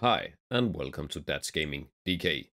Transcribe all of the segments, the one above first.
Hi, and welcome to Dads Gaming DK.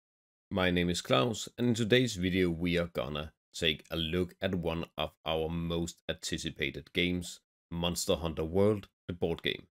My name is Claus, and in today's video we are gonna take a look at one of our most anticipated games, Monster Hunter World, the board game.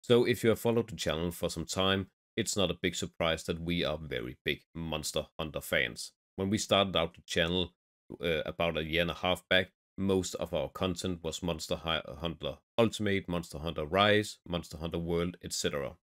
So if you have followed the channel for some time, it's not a big surprise that we are very big Monster Hunter fans. When we started out the channel uh, about a year and a half back, most of our content was Monster Hunter Ultimate, Monster Hunter Rise, Monster Hunter World, etc.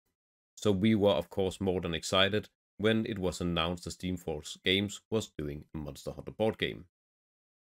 So we were of course more than excited when it was announced that Steamforged Games was doing a Monster Hunter board game.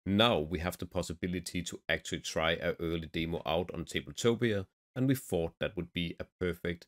Now we have the possibility to actually try a early demo out on Tabletopia, and we thought that would be a perfect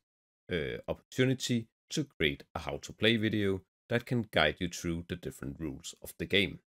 uh, opportunity to create a how to play video that can guide you through the different rules of the game.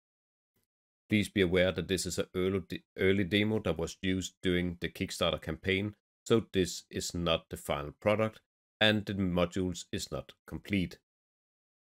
Please be aware that this is an early, de early demo that was used during the Kickstarter campaign, so this is not the final product and the modules is not complete.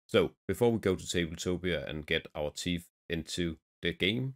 So before we go to Tabletopia and get our teeth into the game,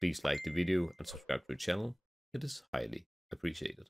please like the video and subscribe to the channel. It is highly appreciated.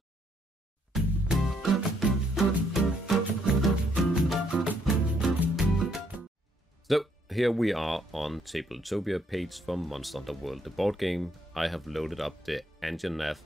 So here we are on Tabletopia page from Monster Hunter World, the board game. I have loaded up the Anjanath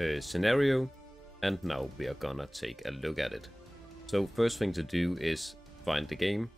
uh, scenario and now we are gonna take a look at it. So first thing to do is find the game,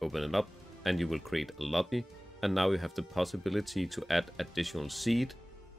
open it up, and you will create a lobby. And now you have the possibility to add additional seed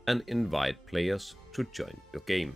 and invite players to join your game.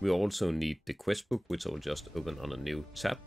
We also need the quest book, which I will just open on a new tab.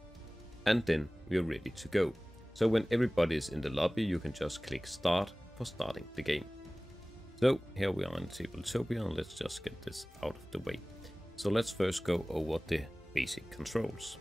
And then we are ready to go. So when everybody is in the lobby, you can just click start for starting the game. So here we are in Tabletopia, and let's just get this out of the way. So let's first go over the basic controls.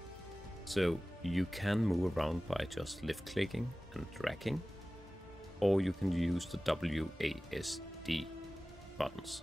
So you can move around by just left clicking and dragging, or you can use the WASD buttons.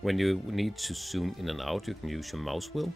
When you need to zoom in and out, you can use your mouse wheel,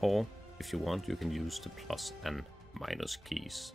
or if you want, you can use the plus and minus keys.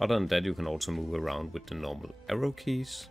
Other than that, you can also move around with the normal arrow keys.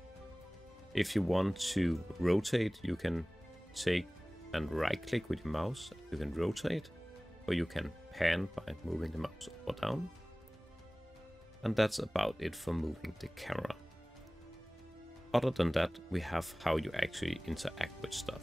If you want to rotate, you can take and right click with your mouse. You can rotate or you can pan by moving the mouse up or down. And that's about it for moving the camera. Other than that, we have how you actually interact with stuff.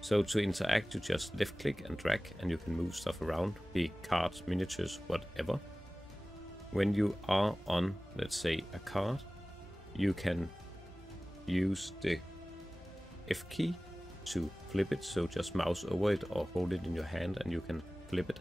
So to interact, you just left click and drag and you can move stuff around, be cards, miniatures, whatever. When you are on, let's say, a card, you can use the F key to flip it. So just mouse over it or hold it in your hand and you can flip it.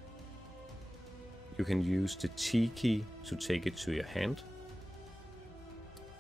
You can use the T key to take it to your hand.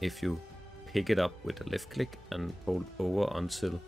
If you pick it up with a left click and hold over until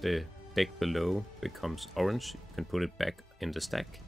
the deck below becomes orange, you can put it back in the stack.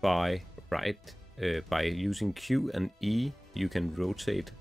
By right, uh, by using Q and E, you can rotate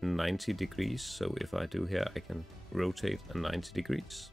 90 degrees. So if I do here, I can rotate at 90 degrees.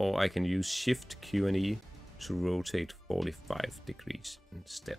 Or I can use Shift Q and E to rotate 45 degrees instead.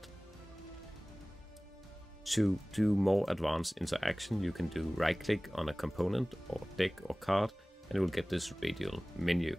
To do more advanced interaction, you can do right click on a component or deck or card and you will get this radial menu.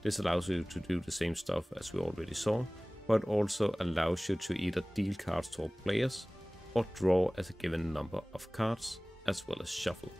This allows you to do the same stuff as we already saw, but also allows you to either deal cards to all players or draw as a given number of cards as well as shuffle.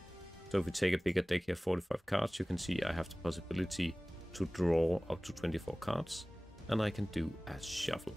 So if we take a bigger deck here, 45 cards, you can see I have the possibility to draw up to 24 cards, and I can do a shuffle.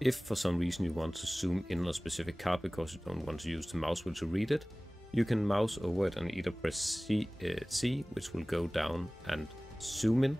If for some reason you want to zoom in on a specific card because you don't want to use the mouse wheel to read it, you can mouse over it and either press C, uh, C which will go down and zoom in,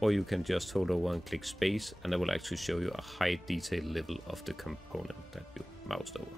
or you can just hold over and click space and it will actually show you a high detail level of the component that you moused over.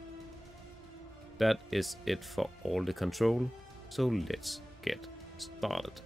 That is it for all the control, so let's get started.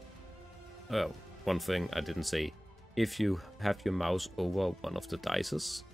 Oh, one thing I didn't say. If you have your mouse over one of the dices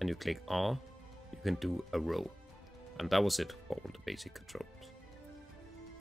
and you click R, you can do a row. And that was it for all the basic controls.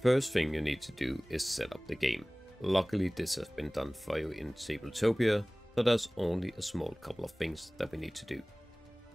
First thing you need to do is set up the game. Luckily this has been done for you in Tabletopia, so there's only a small couple of things that we need to do.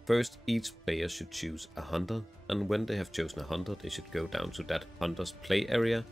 First, each player should choose a hunter, and when they have chosen a hunter, they should go down to that hunter's play area,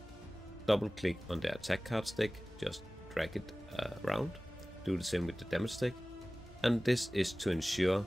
double click on their attack card deck, just drag it uh, around, do the same with the damage stick. and this is to ensure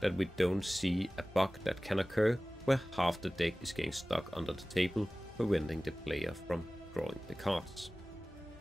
that we don't see a bug that can occur where half the deck is getting stuck under the table, preventing the player from drawing the cards.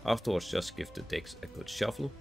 Afterwards just give the decks a good shuffle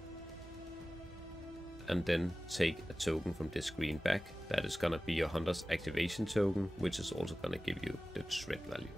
and then take a token from this screen back. That is gonna be your Hunter's activation token, which is also gonna give you the threat value.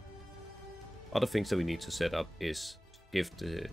Other things that we need to set up is give the,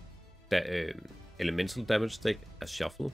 the um, elemental damage deck as shuffle.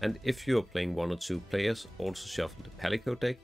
And if you are playing one or two players, also shuffle the Palico deck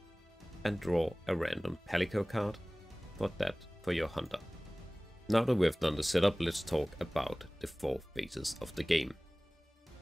and draw a random Palico card for that for your Hunter. Now that we have done the setup, let's talk about the four phases of the game.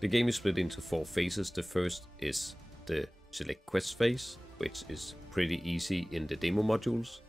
The game is split into four phases. The first is the select quest phase, which is pretty easy in the demo modules.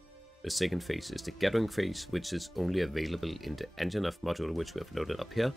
The second phase is the gathering phase, which is only available in the Anjanath module, which we have loaded up here.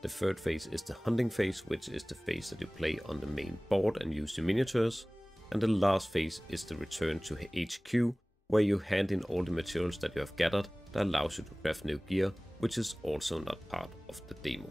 The third phase is the hunting phase, which is the phase that you play on the main board and use your miniatures. And the last phase is the return to HQ, where you hand in all the materials that you have gathered that allows you to craft new gear, which is also not part of the demo.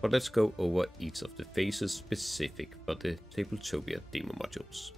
But let's go over each of the phases specific for the Tabletopia demo modules.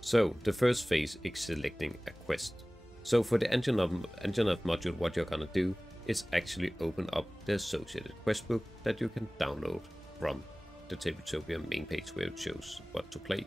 So the first phase is selecting a quest. So for the Anjanath, engine of module what you're gonna do is actually open up the associated quest book that you can download from the Tabletopia main page where it shows what to play.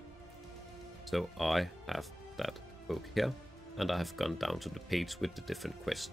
So I have that book here and I have gone down to the page with the different quests.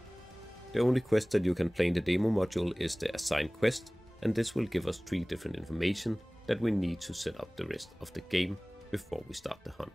The only quest that you can play in the demo module is the assigned quest and this will give us three different information that we need to set up the rest of the game before we start the hunt.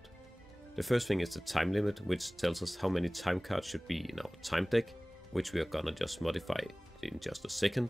The first thing is the time limit, which tells us how many time cards should be in our time deck, which we are gonna just modify in just a second.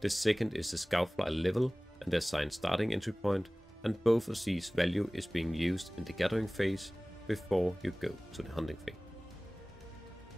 The second is the Scoutfly level and the assigned starting entry point, and both of these value is being used in the gathering phase before you go to the hunting phase.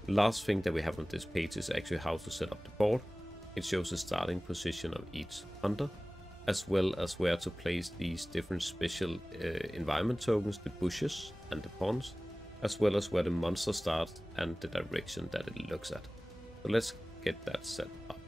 Last thing that we have on this page is actually how to set up the board. It shows the starting position of each hunter, as well as where to place these different special uh, environment tokens, the bushes and the ponds, as well as where the monster starts and the direction that it looks at. So let's get that set up.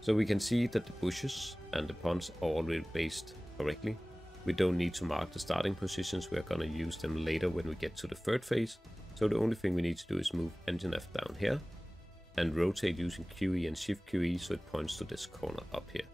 So we can see that the bushes and the ponds are already placed correctly. We don't need to mark the starting positions, we're gonna use them later when we get to the third phase. So the only thing we need to do is move Anjanath down here and rotate using QE and Shift QE so it points to this corner up here.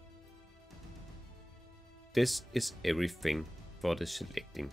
This is everything for the selecting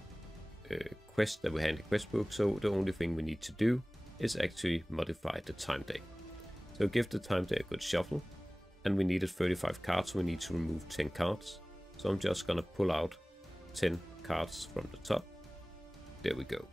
uh, quest that we have in the quest book, so the only thing we need to do is actually modify the time deck. So give the time deck a good shuffle, and we needed 35 cards, so we need to remove 10 cards. So I'm just gonna pull out 10 cards from the top. There we go.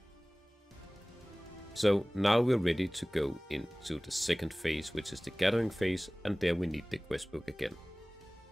So now we're ready to go into the second phase, which is the gathering phase, and there we need the quest book again.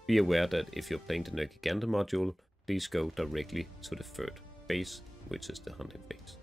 Be aware that if you're playing the Nergigante module, please go directly to the third phase, which is the hunting phase.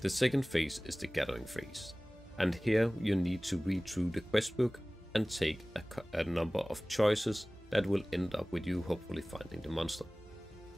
The second phase is the gathering phase, and here you need to read through the quest book and take a, a number of choices that will end up with you hopefully finding the monster.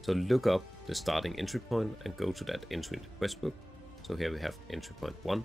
So look up the starting entry point and go to that entry in the quest book so here we have entry point 1.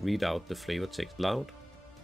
Read out the flavor text loud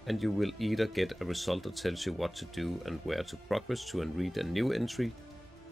and you will either get a result that tells you what to do and where to progress to and read a new entry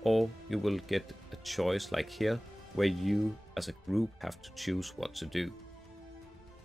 or you will get a choice like here where you as a group have to choose what to do.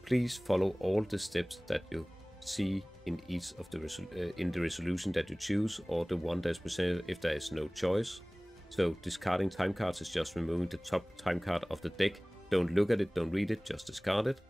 Please follow all the steps that you see in each of the uh, in the resolution that you choose or the one that's presented if there is no choice. So discarding time cards is just removing the top time card of the deck don't look at it, don't read it, just discard it.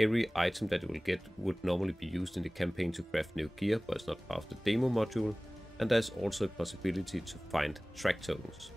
Every item that you will get would normally be used in the campaign to craft new gear, but it's not part of the demo module. And there's also a possibility to find track tokens.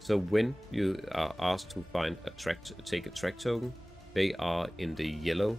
So when you are asked to find a track, take a track token, they are in the yellow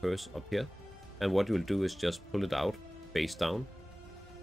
purse up here. And what you'll do is just pull it out face down.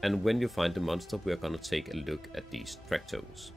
And when you find the monster, we're gonna take a look at these track tokens.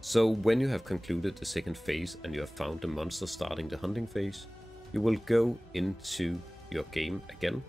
So when you have concluded the second phase and you have found the monster starting the hunting phase, you will go into your game again,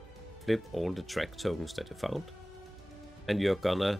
flip all the track tokens that you found, and you're gonna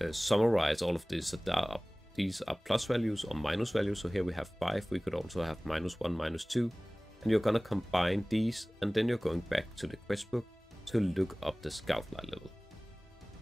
uh, summarize all of this. These are plus values or minus values, so here we have 5, we could also have minus 1, minus 2, and you're gonna combine these, and then you're going back to the quest book to look up the Scoutfly level.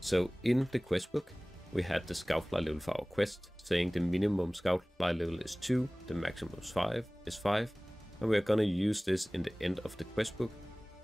So in the quest book, we had the Scoutfly level for our quest, saying the minimum Scoutfly level is 2, the maximum is 5, is 5, and we're gonna use this in the end of the quest book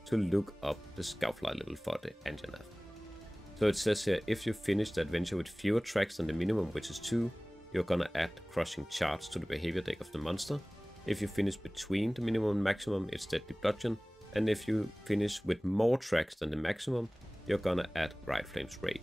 to look up the Scoutfly level for the Anjanath. So it says here, if you finish the adventure with fewer tracks than the minimum, which is 2, you're gonna add crushing charge to the behavior deck of the monster. If you finish between the minimum and maximum, it's deadly bludgeon, and if you finish with more tracks than the maximum, you're gonna add Bright Flames Ray.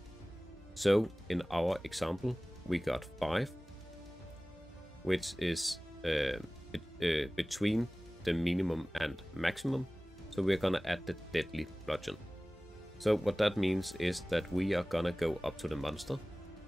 So in our example, we got 5, which is uh, uh, between the minimum and maximum. So we're gonna add the Deadly Bludgeon. So what that means is that we are gonna go up to the monster,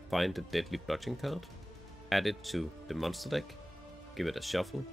find the Deadly Bludgeon card, add it to the monster deck, give it a shuffle,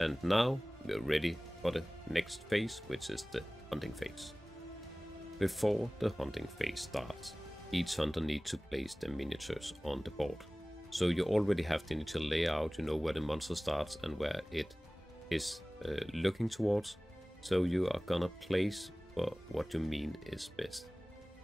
and now we're ready for the next phase, which is the hunting phase. Before the hunting phase starts, each hunter needs to place their miniatures on the board. So you already have the initial layout, you know where the monster starts and where it is uh, looking towards. So you are gonna place for what you mean is best.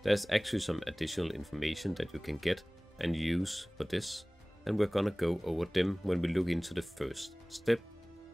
There's actually some additional information that you can get and use for this, and we're gonna go over them when we look into the first step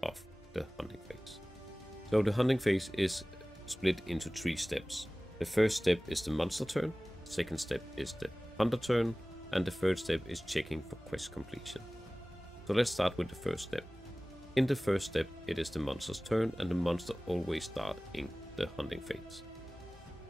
of the hunting phase. So the hunting phase is split into three steps. The first step is the monster turn, second step is the hunter turn, and the third step is checking for quest completion. So let's start with the first step. In the first step, it is the monster's turn, and the monster always start in the hunting phase.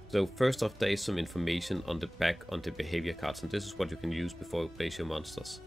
So first off, there is some information on the back on the behavior cards, and this is what you can use before you place your monsters.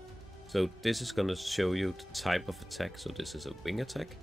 So this is going to show you the type of attack, so this is a wing attack,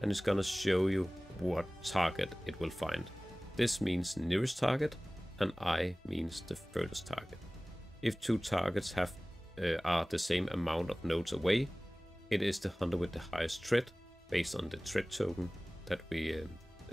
and it's going to show you what target it will find. This means nearest target, and I means the furthest target. If two targets have uh, are the same amount of nodes away, it is the hunter with the highest threat, based on the threat token that we uh,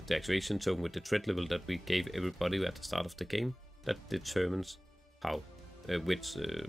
the activation token with the threat level that we gave everybody at the start of the game that determines how uh, which uh,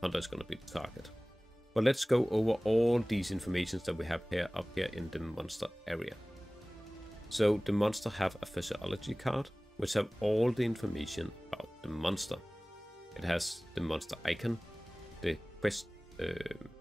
hunter is going to be the target. But let's go over all these informations that we have here up here in the monster area. So the monster have a physiology card which have all the information about the monster. It has the monster icon, the quest uh,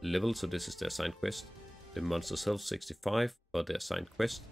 level, so this is the assigned quest, the monster self 65 for the assigned quest,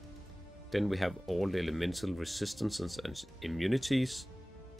then we have all the elemental resistances and immunities.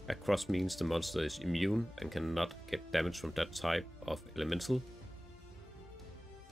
Across means the monster is immune and cannot get damage from that type of elemental.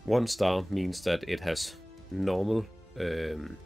One star means that it has normal, um,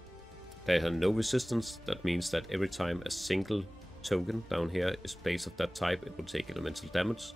they have no resistance. That means that every time a single token down here is placed of that type, it will take elemental damage.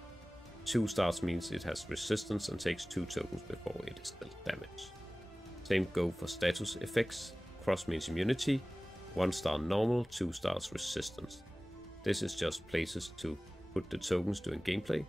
Two stars means it has resistance and takes two tokens before it is dealt damage. Same go for status effects cross means immunity, 1 star normal, 2 stars resistance. This is just places to put the tokens during gameplay.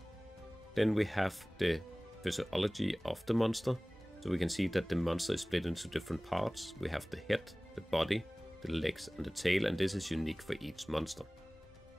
Then we have the physiology of the monster. So we can see that the monster is split into different parts. We have the head, the body, the legs and the tail and this is unique for each monster.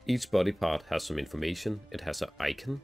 Each body part has some information. It has an icon.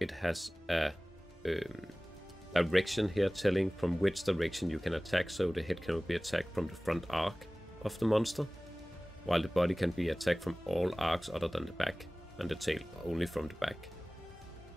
It has a um, direction here telling from which direction you can attack so the head cannot be attacked from the front arc of the monster, while the body can be attacked from all arcs other than the back, and the tail only from the back.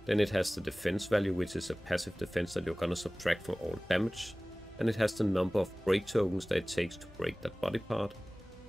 Then it has the defense value, which is a passive defense that you're gonna subtract from all damage, and it has the number of break tokens that it takes to break that body part,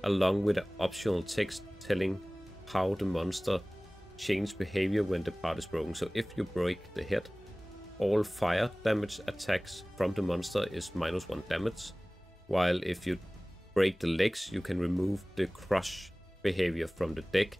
along with an optional text telling how the monster changes behavior when the part is broken. So if you break the head, all fire damage attacks from the monster is minus 1 damage, while if you break the legs, you can remove the crush behavior from the deck,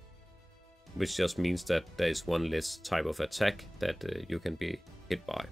which just means that there is one less type of attack that uh, you can be hit by.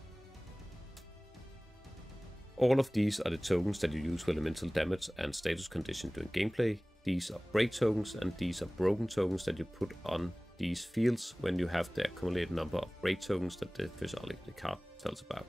All of these are the tokens that you use for elemental damage and status condition during gameplay. These are break tokens and these are broken tokens that you put on these fields when you have the accumulated number of break tokens that the physiology card tells about.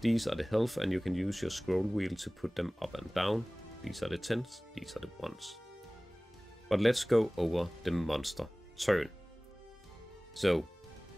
These are the health and you can use your scroll wheel to put them up and down. These are the 10s, these are the 1s. But let's go over the monster turn. So,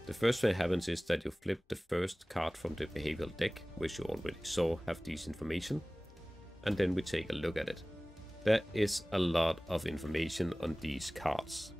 the first thing that happens is that you flip the first card from the behavioral deck, which you already saw have these information, and then we take a look at it. There is a lot of information on these cards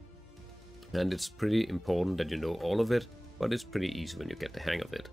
and it's pretty important that you know all of it, but it's pretty easy when you get the hang of it.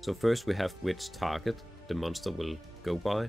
So first we have which target the monster will go by,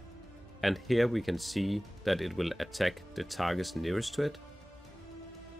and here we can see that it will attack the targets nearest to it.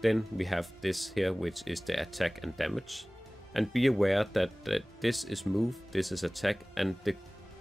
Then we have this here, which is the attack and damage. And be aware that, that this is move, this is attack, and the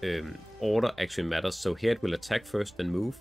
um, order actually matters. So here it will attack first, then move.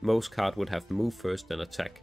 Most card would have move first, then attack.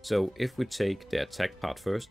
So if we take the attack part first,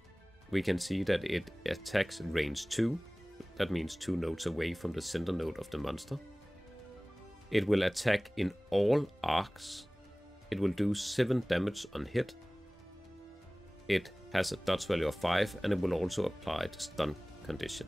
we can see that it attacks range 2. That means 2 nodes away from the center node of the monster. It will attack in all arcs. It will do 7 damage on hit. It has a dodge value of 5 and it will also apply the stun condition.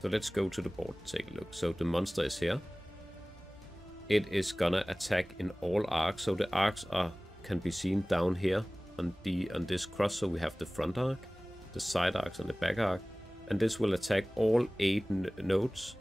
So let's go to the board take a look. So the monster is here. It is gonna attack in all arcs. So the arcs are can be seen down here on the on this cross. So we have the front arc, the side arcs and the back arc. And this will attack all 8 nodes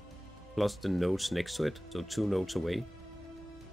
plus the nodes next to it. So 2 nodes away.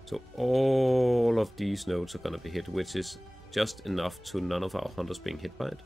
So all of these nodes are gonna be hit, which is just enough to none of our hunters being hit by it.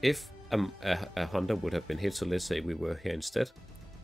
If um, a, a, hunter would have been hit, so let's say we were here instead,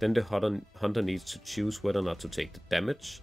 then the hunter, hunter needs to choose whether or not to take the damage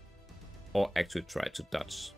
or actually try to dodge.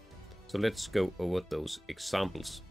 So let's go over those examples.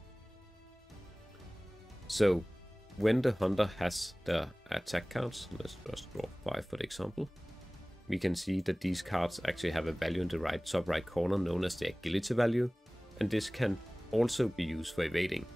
So when the hunter has the attack cards, let's just draw 5 for the example, we can see that these cards actually have a value in the right top right corner known as the agility value, and this can also be used for evading.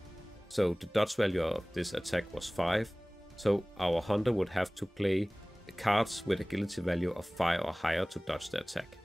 So the dodge value of this attack was 5, so our hunter would have to play cards with agility value of 5 or higher to dodge the attack.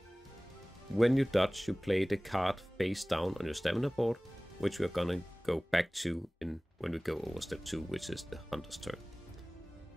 When you dodge, you play the card face down on your stamina board, which we're gonna go back to in when we go over step 2, which is the hunter's turn.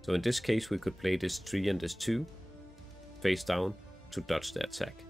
So in this case, we could play this 3 and this 2 face down to dodge the attack.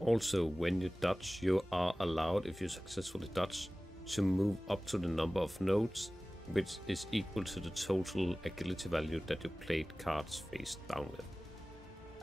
Also, when you dodge, you are allowed, if you successfully dodge, to move up to the number of nodes, which is equal to the total agility value that you played cards face down with.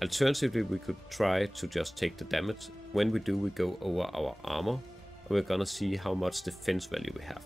Alternatively, we could try to just take the damage. When we do, we go over our armor, and we're gonna see how much defense value we have.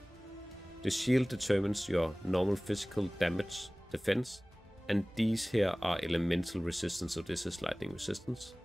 The shield determines your normal physical damage defense, and these here are elemental resistance, so this is lightning resistance.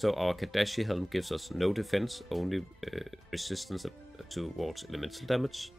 So our Kadachi helm gives us no defense, only uh, resistance towards elemental damage.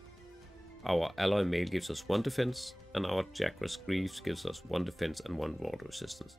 Our alloy mail gives us one defense, and our Jagras Greaves gives us one defense and one water resistance.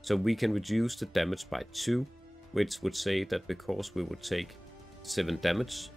So we can reduce the damage by 2, which would say that because we would take 7 damage,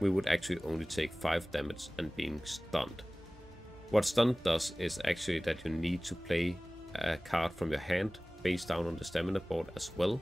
we would actually only take 5 damage and being stunned. What stun does is actually that you need to play a card from your hand face down on the stamina board as well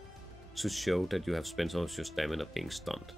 to show that you have spent some of your stamina being stunned.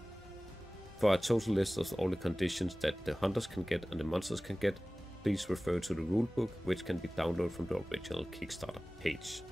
For a total list of all the conditions that the hunters can get and the monsters can get, please refer to the rulebook which can be downloaded from the original Kickstarter page.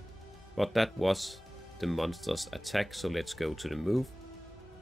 But that was the monster's attack, so let's go to the move.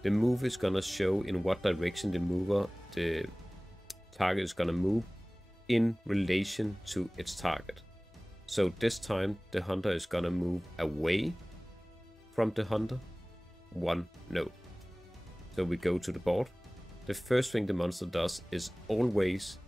The move is gonna show in what direction the mover, the target is gonna move in relation to its target. So this time the hunter is gonna move away from the hunter, one node. So we go to the board. The first thing the monster does is always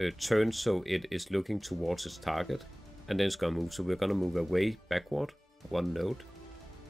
uh, turn so it is looking towards its target and then it's gonna move. So we're gonna move away backward, one node.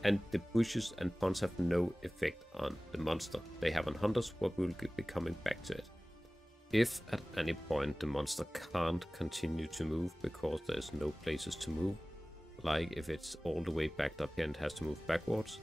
And the bushes and ponds have no effect on the monster. They have on hunters, but we'll be coming back to it. If at any point the monster can't continue to move because there's no places to move, like if it's all the way backed up here and has to move backwards,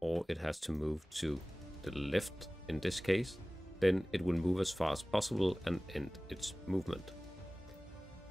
or it has to move to the left in this case, then it will move as far as possible and end its movement.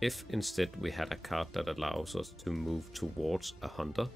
If instead we had a card that allows us to move towards a hunter,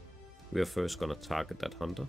we are first gonna target that hunter,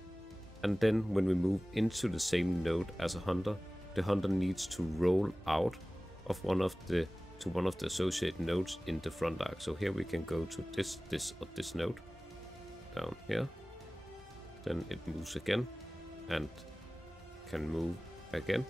and then when we move into the same node as a hunter, the hunter needs to roll out of one of the to one of the associated nodes in the front arc. So here we can go to this, this, or this node down here. Then it moves again and can move again.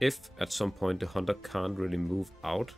If at some point the hunter can't really move out,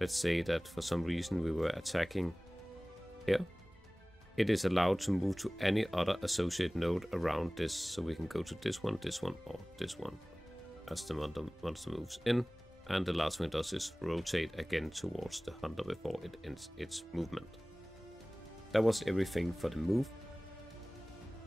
let's say that for some reason we were attacking here, it is allowed to move to any other associate node around this. So we can go to this one, this one, or this one as the monster moves in and the last thing it does is rotate again towards the hunter before it ends its movement. That was everything for the move.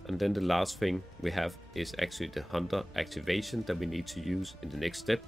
And then the last thing we have is actually the hunter activation that we need to use in the next step.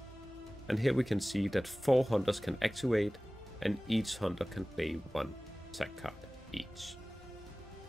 And here we can see that four hunters can activate and each hunter can play one attack card each.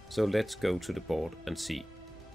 So let's go to the board and see.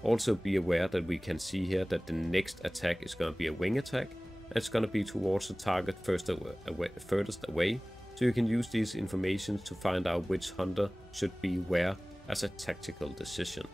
Also be aware that we can see here that the next attack is going to be a wing attack. It's going to be towards the target first away, furthest away. So you can use these informations to find out which hunter should be where as a tactical decision.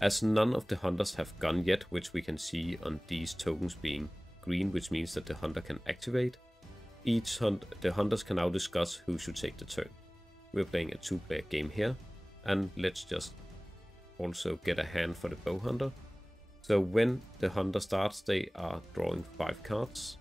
As none of the hunters have gone yet, which we can see on these tokens being green, which means that the hunter can activate, each hunt the hunters can now discuss who should take the turn. We're playing a two-player game here, and let's just also get a hand for the bow hunter. So when the hunter starts, they are drawing five cards.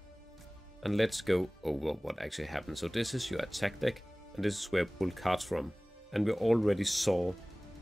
And let's go over what actually happens. So this is your attack deck, and this is where I pull cards from. And we already saw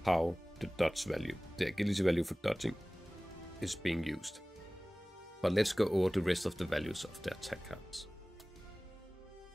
how the dodge value, the agility value for dodging, is being used. But let's go over the rest of the values of the attack cards.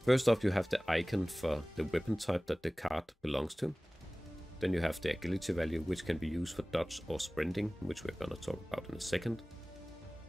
First off, you have the icon for the weapon type that the card belongs to. Then you have the agility value, which can be used for dodge or sprinting, which we're going to talk about in a second.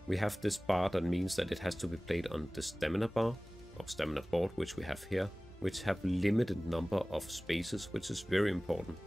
We have this bar that means that it has to be played on the stamina bar, or stamina board, which we have here, which have limited number of spaces, which is very important.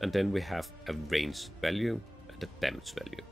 And then we have a range value and a damage value.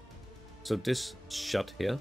So this shot here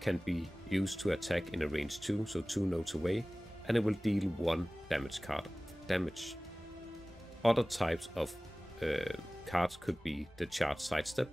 can be used to attack in a range 2, so 2 nodes away, and it will deal 1 damage card damage. Other types of uh, cards could be the charge sidestep,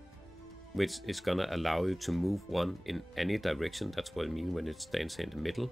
which is gonna allow you to move one in any direction. That's what I mean when it stands in the middle.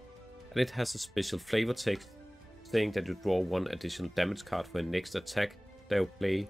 And it has a special flavor text saying that you draw one additional damage card for the next attack that will play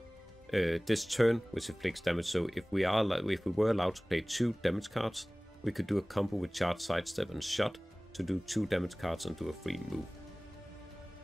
uh, this turn, which inflicts damage. So if we are if we were allowed to play two damage cards, we could do a combo with charge sidestep and shot to do two damage cards and do a free move.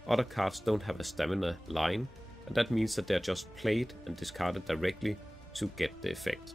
Other cards don't have a stamina line, and that means that they're just played and discarded directly to get the effect.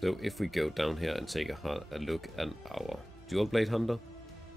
So if we go down here and take a, a look at our dual blade hunter,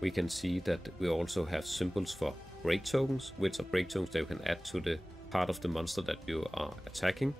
we can see that we also have symbols for break tokens, which are break tokens that you can add to the part of the monster that you are attacking.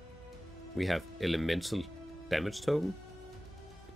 We have elemental damage token.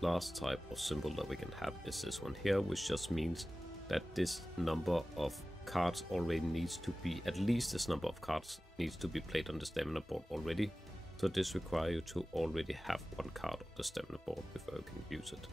Last type of symbol that we can have is this one here, which just means that this number of cards already needs to be, at least this number of cards needs to be played on the stamina board already. So this requires you to already have one card on the stamina board before you can use it.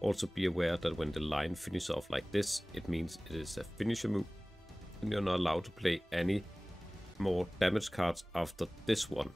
Also be aware that when the line finishes off like this, it means it is a finisher move. And you're not allowed to play any more damage cards after this one.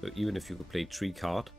So even if you could play 3 card,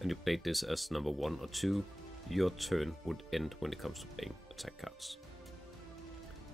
and you played this as number 1 or 2, your turn would end when it comes to playing attack cards.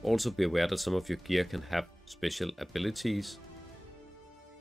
Also be aware that some of your gear can have special abilities,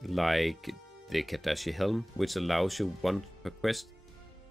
like the Kadachi Helm, which allows you one per quest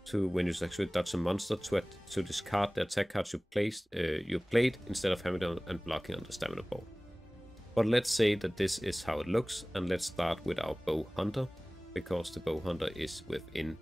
to when you actually dodge a monster to to discard the attack cards you placed uh, you played instead of having them and blocking on the stamina board. But let's say that this is how it looks, and let's start with our bow hunter, because the bow hunter is within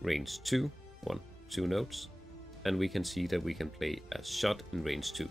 range 2, 1, 2 nodes, and we can see that we can play a shot in range 2.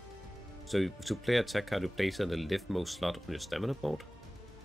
So to play attack card, you place it on the leftmost slot on your stamina board,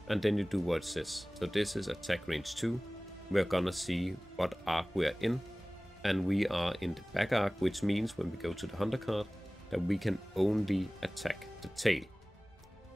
and then you do what it says. So this is attack range 2. We're gonna see what arc we're in, and we are in the back arc, which means when we go to the hunter card, that we can only attack the tail.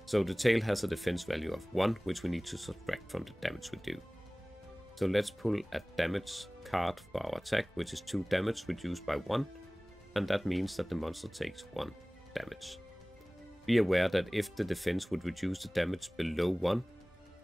So the tail has a defense value of 1, which we need to subtract from the damage we do. So let's pull a damage card for our attack, which is 2 damage reduced by 1, and that means that the monster takes 1 damage. Be aware that if the defense would reduce the damage below 1,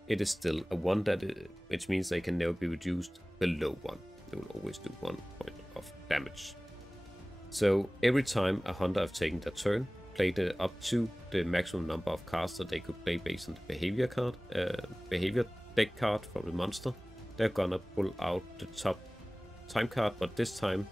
it is still a 1, that is, which means they can never be reduced below 1. They will always do 1 point of damage. So every time a hunter have taken their turn, played up to the maximum number of cards that they could play based on the behavior card, uh, behavior deck card from the monster, they're gonna pull out the top time card, but this time,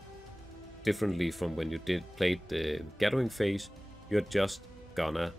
differently from when you did played the gathering phase, you're just gonna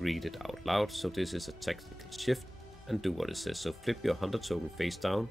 read it out loud. So this is a tactical shift and do what it says. So flip your hunter token face down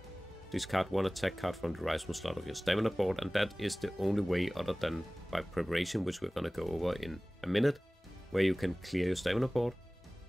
discard one attack card from the right slot of your stamina board, and that is the only way other than by preparation, which we're gonna go over in a minute, where you can clear your stamina board.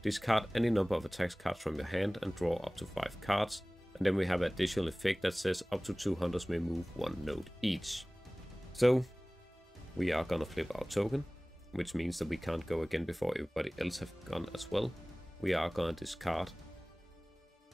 Discard any number of attack cards from your hand and draw up to 5 cards, and then we have an additional effect that says up to 2 hunters may move one node each. So, we are gonna flip our token, which means that we can't go again before everybody else have gone as well. We are gonna discard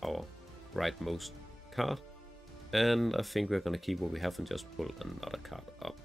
our rightmost card. And I think we're gonna keep what we have and just pull another card up.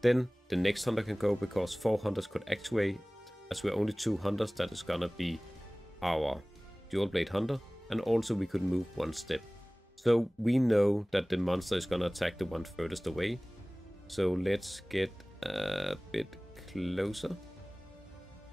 Then the next hunter can go because four hunters could actuate. As we're only two hunters, that is gonna be our dual blade hunter. And also we could move one step. So we know that the monster is gonna attack the one furthest away. So let's get a bit closer.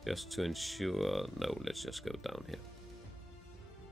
Just to ensure, no, let's just go down here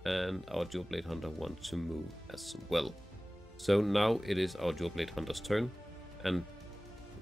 and our Dual Blade Hunter wants to move as well. So now it is our Dual Blade Hunter's turn, and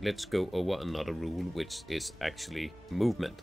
let's go over another rule, which is actually movement.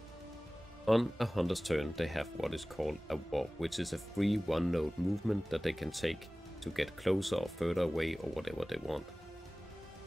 On a Hunter's turn, they have what is called a walk, which is a free one-node movement that they can take to get closer or further away or whatever they want.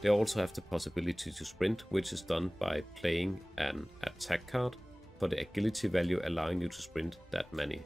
They also have the possibility to sprint, which is done by playing an attack card for the agility value allowing you to sprint that many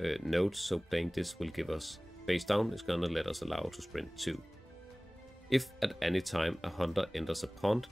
uh, nodes, so playing this will give us face down is gonna let us allow to sprint 2. If at any time a hunter enters a pond,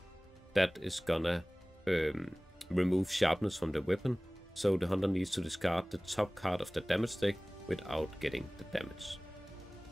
that is gonna um, remove sharpness from the weapon, so the hunter needs to discard the top card of the damage deck without getting the damage.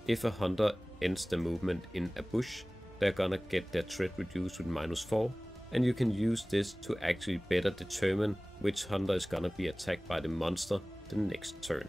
If a hunter ends the movement in a bush, they're gonna get their threat reduced with minus 4, and you can use this to actually better determine which hunter is gonna be attacked by the monster the next turn.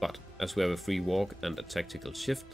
But as we have a free walk and a tactical shift,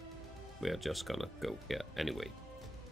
we are just gonna go here anyway.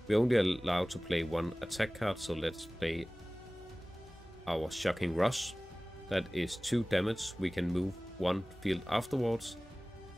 We're only allowed to play one attack card, so let's play our Shocking Rush. That is 2 damage, we can move one field afterwards.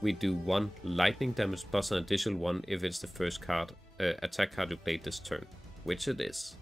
We do 1 lightning damage plus an additional one if it's the first card uh, attack card you played this turn, which it is.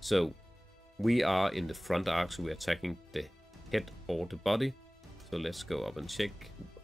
So we are in the front arc, so we're attacking the head or the body. So let's go up and check.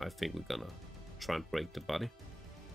I think we're gonna try and break the body.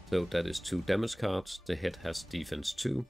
So that is two damage cards. The head has defense 2.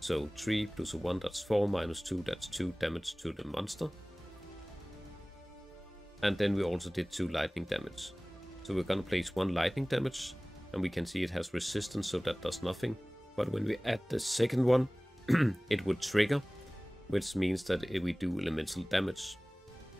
So 3 plus a 1, that's 4, minus 2, that's 2 damage to the monster. And then we also did 2 lightning damage. So we're gonna place 1 lightning damage, and we can see it has resistance, so that does nothing. But when we add the second one, it would trigger, which means that we do elemental damage.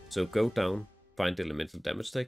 So go down, find the elemental damage deck,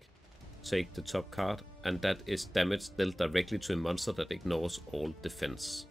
take the top card, and that is damage dealt directly to a monster that ignores all defense.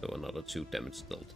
So another 2 damage dealt.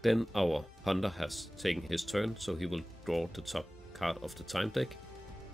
Then our hunter has taken his turn, so he will draw the top card of the time deck,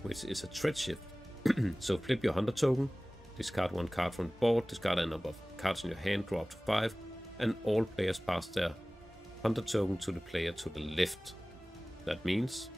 which is a threat shift. so flip your hunter token, discard one card from the board, discard a number of cards in your hand, draw up to 5, and all players pass their hunter token to the player to the left that means.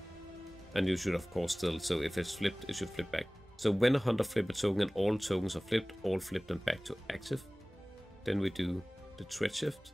And you should of course still, so if it's flipped, it should flip back. So when a hunter flip a token and all tokens are flipped, all flip them back to active. Then we do the threat shift.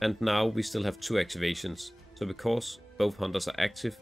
And now we still have two activations. So because both hunters are active,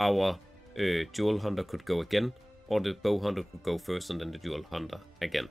our uh, dual hunter could go again, or the bow hunter could go first and then the dual hunter again.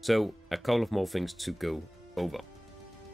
So a couple of more things to go over.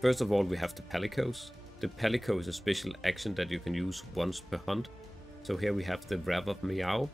First of all, we have the Palicos. The Palico is a special action that you can use once per hunt. So here we have the Wrath of Meow,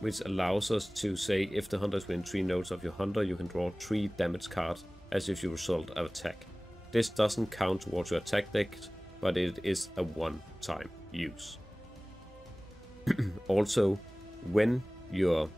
which allows us to say if the hunter is within 3 nodes of your hunter, you can draw 3 damage cards as if you result of attack. This doesn't count towards your attack deck, but it is a one-time use. also, when your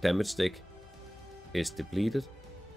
damage stick is depleted,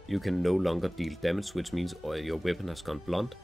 you can no longer deal damage, which means uh, your weapon has gone blunt,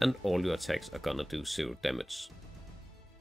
and all your attacks are gonna do zero damage.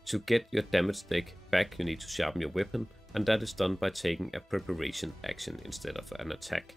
To get your damage stick back you need to sharpen your weapon and that is done by taking a preparation action instead of an attack.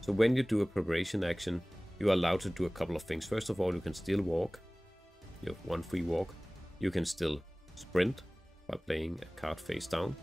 So when you do a preparation action you are allowed to do a couple of things. First of all you can still walk, you have one free walk. You can still sprint by playing a card face down.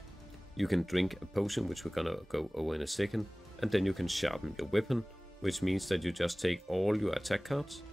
You can drink a potion which we're gonna go over in a second and then you can sharpen your weapon which means that you just take all your attack cards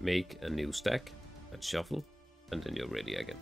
make a new stack and shuffle, and then you're ready again.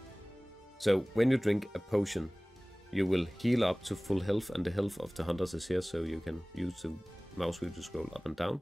So when you drink a potion, you will heal up to full health, and the health of the hunters is here, so you can use the mouse wheel to scroll up and down.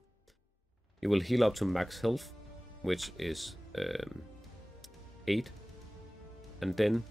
You will heal up to max health, which is um, 8. And then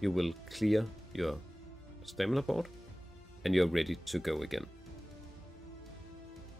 you will clear your stamina board, and you're ready to go again.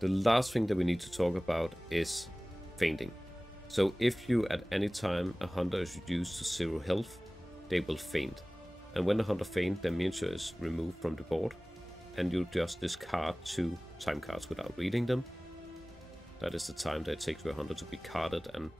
The last thing that we need to talk about is fainting. So if you at any time a hunter is reduced to zero health, they will faint. And when the hunter faints, their miniature is removed from the board, and you just discard two time cards without reading them. That is the time that it takes for a hunter to be carted and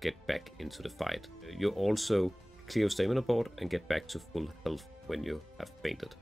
get back into the fight. You also clear stamina board and get back to full health when you have fainted.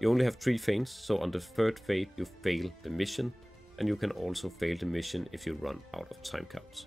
You only have three faints, so on the third fade you fail the mission, and you can also fail the mission if you run out of time cards.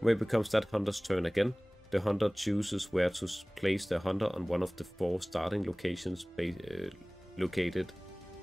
When it becomes that hunter's turn again, the hunter chooses where to place the hunter on one of the four starting locations uh, located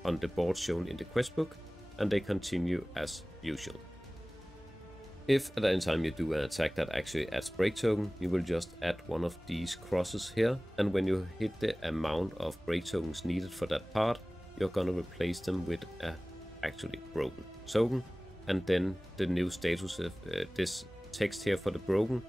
on the board shown in the quest book, and they continue as usual. If at any time you do an attack that actually adds break token, you will just add one of these crosses here, and when you hit the amount of break tokens needed for that part, you're gonna replace them with a actually broken token, and then the new status of uh, this text here for the broken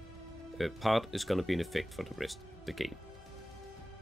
uh, part is gonna be in effect for the rest of the game.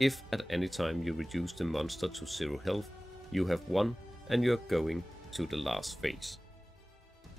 If at any time you reduce the monster to zero health, you have won, and you're going to the last phase.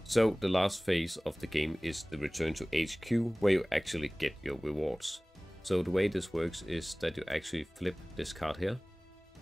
So the last phase of the game is the return to HQ where you actually get your rewards. So the way this works is that you actually flip this card here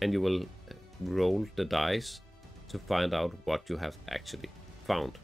and you will uh, roll the dice to find out what you have actually found.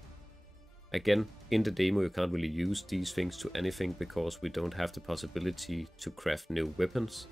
Again, in the demo you can't really use these things to anything because we don't have the possibility to craft new weapons,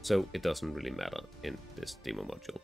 so it doesn't really matter in this demo module.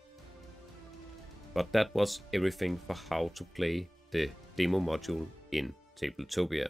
But that was everything for how to play the demo module in Tabletopia.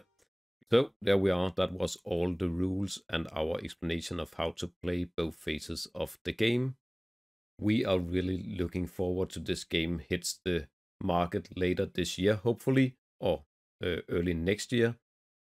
So there we are, that was all the rules and our explanation of how to play both phases of the game. We are really looking forward to this game hits the market later this year, hopefully, or uh, early next year.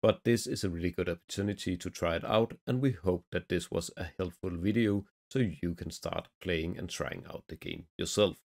But this is a really good opportunity to try it out, and we hope that this was a helpful video so you can start playing and trying out the game yourself.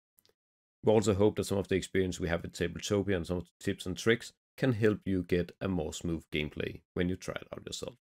We also hope that some of the experience we have with Tabletopia and some of the tips and tricks can help you get a more smooth gameplay when you try it out yourself.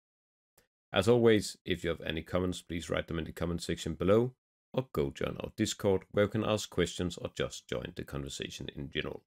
As always, if you have any comments, please write them in the comment section below or go join our Discord where you can ask questions or just join the conversation in general.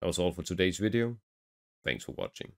That was all for today's video. Thanks for watching.